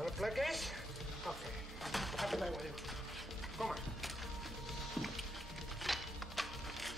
wanna plug this? Okay. I have a play with you. Come on.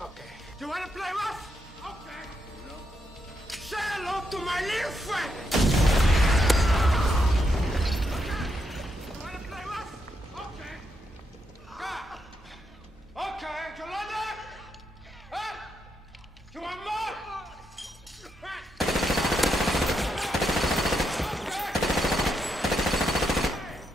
Okay. Do you wanna play rough? Okay. No. Say hello to my little friend!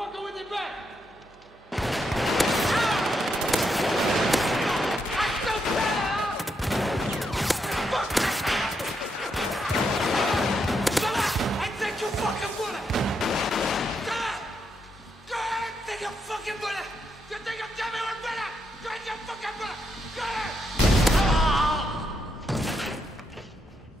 fucking with your back.